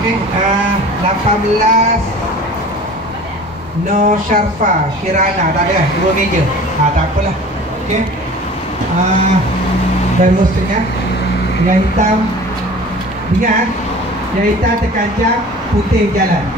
Okey, uh, 18 No Sharfa Kirana Tak ada, dua meja. Ha, Tak apalah. Okey uh, Dan musuhnya Yang hitam Ingat Yang hitam tekan jam Putih jalan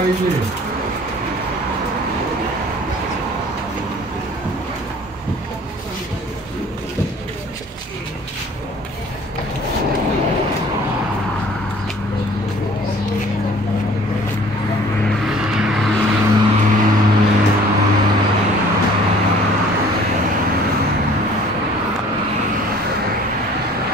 aí gente.